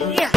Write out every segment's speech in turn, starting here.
Yeah.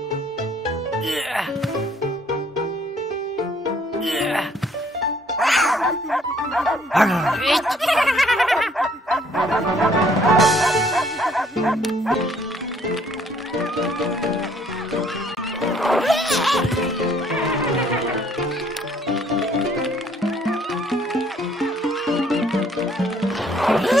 Ugh!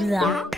으악.